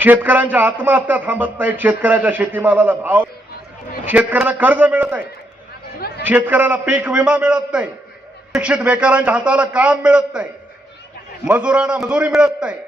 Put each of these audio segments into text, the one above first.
शेतकऱ्यांच्या आत्महत्या थांबत नाहीत. शेतकऱ्याच्या शेतीमालाला भाव शेतकऱ्याला कर्ज मिळत नाही. शेतकऱ्याला पीक विमा मिळत नाही. शिक्षित बेकारांच्या हाताला काम मिळत नाही. मजुरांना मजुरी मिळत नाही.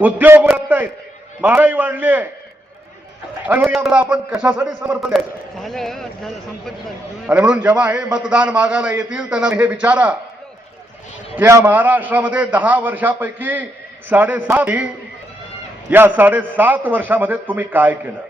उद्योग मिळत नाहीत महागाई वाढली आहे. आणि याला आपण कशासाठी समर्थन द्यायचं? आणि म्हणून जेव्हा हे मतदान मागायला येतील त्यांना हे विचारा की या महाराष्ट्रामध्ये दहा वर्षापैकी साडेसात या साडेसात वर्षामध्ये तुम्ही काय केलं?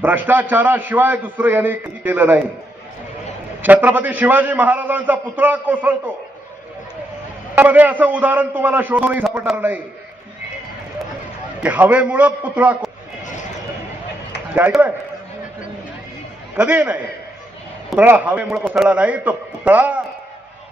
भ्रष्टाचाराशिवाय दुसरं यांनी केलं नाही. छत्रपती शिवाजी महाराजांचा पुतळा कोसळतो. त्यामध्ये असं उदाहरण तुम्हाला शोधूनही सापडणार नाही. की हवेमुळं पुतळा को- ऐकलंय? कधी नाही. पुतळा हवेमुळे कोसळला नाही तो पुतळा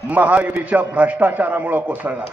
महायुतीच्या भ्रष्टाचारामुळे कोसळला.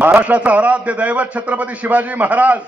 महाराष्ट्राचं आराध्य दैवत छत्रपती शिवाजी महाराज.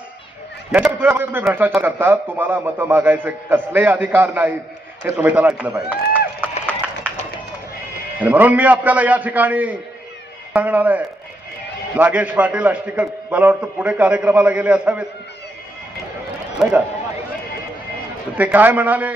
याच्या पुतळ्यामध्ये तुम्ही भ्रष्टाचार करता तुम्हाला मतं मागायचे कसलेही अधिकार नाहीत हे तुम्ही त्याला ऐकलं पाहिजे. आणि म्हणून मी आपल्याला या ठिकाणी सांगणार आहे. नागेश पाटील अष्टीकर मला वाटतं पुढे कार्यक्रमाला गेले असावेत. नाही का? ते काय म्हणाले?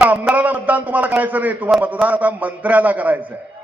आमदाराला मतदान तुम्हाला करायचं नाही तुम्हाला मतदान आता मंत्र्याला करायचं आहे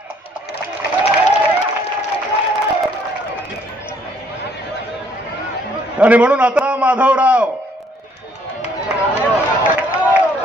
आणि म्हणून आता माधवराव.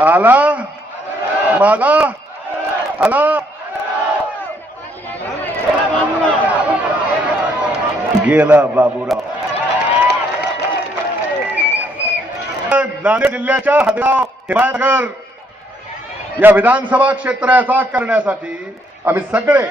आला? माझा आला? गेला बाबूराव. नांदेड जिल्ह्याच्या हदगाव हिमायतनगर या विधानसभा क्षेत्राचा करण्यासाठी आम्ही सगळे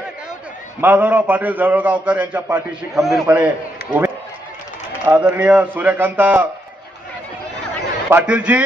माधवराव पाटील जवळगावकर यांच्या पाठीशी खंबीरपणे उभे आदरणीय सूर्यकांता पाटीलजी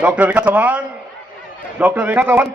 डॉक्टर रेखा चव्हाण डॉक्टर रेखा चव्हाण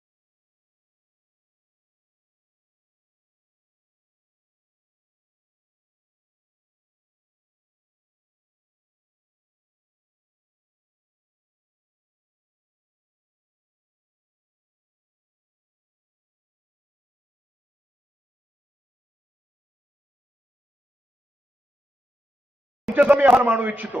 तुमच्याचा मी आभार मानू इच्छितो.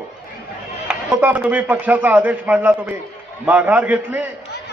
स्वतः तुम्ही पक्षाचा आदेश मांडला तुम्ही माघार घेतली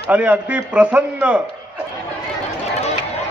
आणि अगदी प्रसन्न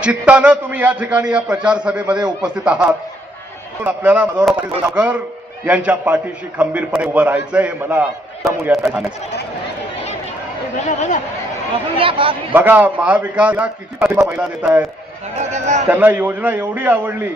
चित्तानं तुम्ही या ठिकाणी या प्रचार सभेमध्ये उपस्थित आहात. आपल्याला माधवराव पाटील जवळगावकर यांच्या पाठीशी खंबीरपणे उभं राहायचं हे मला या सांगायचं बघा महाविकासला किती पाठिंबा महिला देत आहेत. त्यांना योजना एवढी आवडली.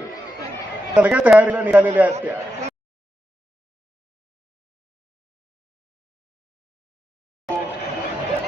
तर लगेच तयारीला निघालेल्या आहेत त्या.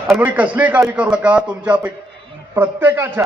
आणि म्हणजे कसली काळजी करू नका तुमच्या प्रत्येकाच्या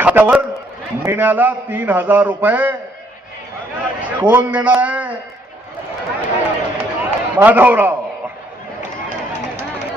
खात्यावर महिन्याला तीन हजार रुपये कोण देणार आहे? माधवराव.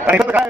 आणि काय?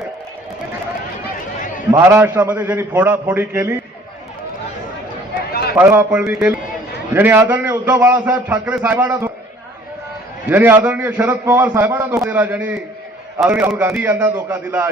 महाराष्ट्रामध्ये ज्यांनी फोडाफोडी केली पळवापळवी केली ज्यांनी आदरणीय उद्धव बाळासाहेब ठाकरे साहेबांना ज्यांनी आदरणीय शरद पवार साहेबांना धोका दिला ज्यांनी आदरणीय राहुल गांधी यांना धोका दिला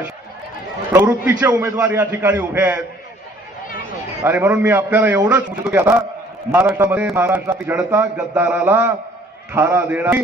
प्रवृत्तीचे उमेदवार या ठिकाणी उभे आहेत. आणि म्हणून मी आपल्याला एवढंच म्हणतो की आता महाराष्ट्रामध्ये महाराष्ट्राची जनता गद्दाराला थारा देणार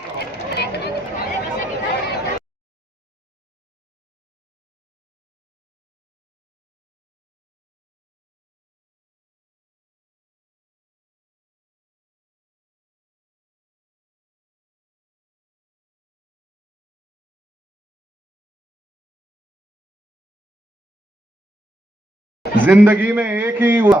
ज़िंदगी में एक ही हुआ।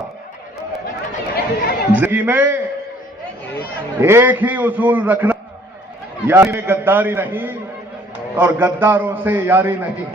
ज़िंदगी में एक ही उसूल रखना। यारी में गद्दारी नहीं और गद्दारों से यारी नहीं।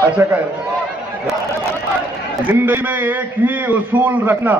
अच्छा कह ज़िंदगी में एक ही उसूल रखना।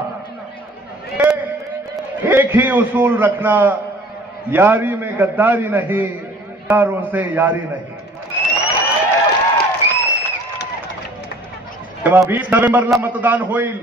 एक ही उसूल रखना। यारी में गद्दारी नहीं, गद्दारों से यारी नहीं। तेव्हा वीस नोव्हेंबरला मतदान होईल.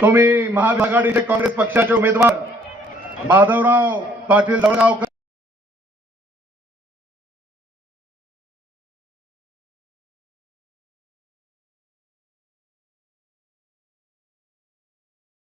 तुम्ही महाआघाडीचे काँग्रेस पक्षाचे उमेदवार माधवराव पाटील जळगावकर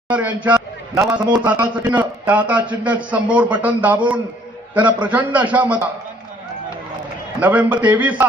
यांच्या नावासमोर हाताचं चिन्ह त्या आता चिन्ह समोर बटन दाबून त्यांना प्रचंड अशा मता नोव्हेंबर तेवीस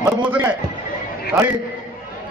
मतमोजणी आहे. आणि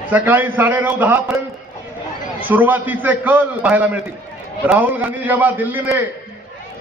सकाळी साडेनऊ दहा पर्यंत सुरुवातीचे कल पाहायला मिळतील. राहुल गांधी जेव्हा दिल्लीने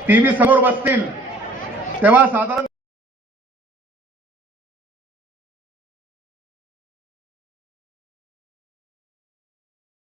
टीव्ही समोर बसतील तेव्हा साधारण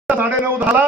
साडेनऊ दहाला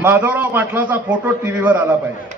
माधवराव पाटलाचा फोटो टीव्हीवर आला पाहिजे.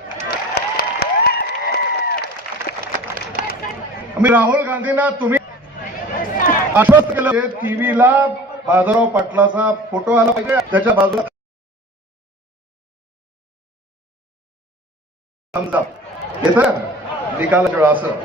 मी राहुल गांधींना तुम्ही आश्वस्त केलं. टीव्हीला माधवराव पाटलाचा फोटो आला पाहिजे. त्याच्या बाजूला समजा. येत निकालाच्या वेळा असं.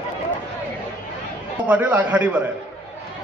पाटील आघाडीवर आहे.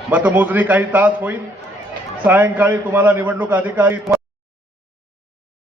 मतमोजणी काही तास होईल. सायंकाळी तुम्हाला निवडणूक अधिकारी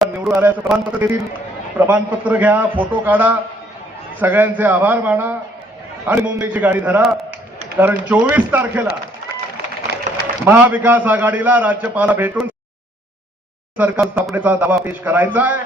निवडून आल्याचं प्रमाणपत्र देतील. प्रमाणपत्र घ्या फोटो काढा. सगळ्यांचे आभार माना. आणि मुंबईची गाडी धरा. कारण चोवीस तारखेला महाविकास आघाडीला राज्यपाला भेटून सरकार स्थापनेचा दावा पेश करायचा आहे.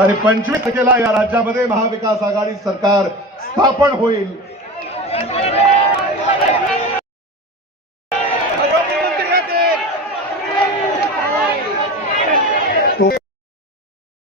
आणि पंचवीस तारखेला या राज्यामध्ये महाविकास आघाडी सरकार स्थापन होईल.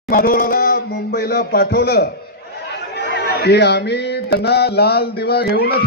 माधवरावला मुंबईला पाठवलं. की आम्ही त्यांना लाल दिवा घेऊनच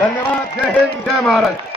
धन्यवाद. जय हिंद जय महाराष्ट्र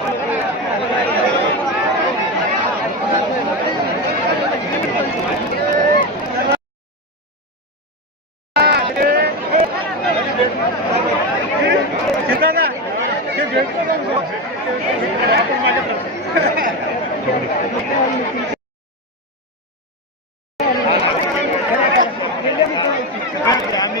আমি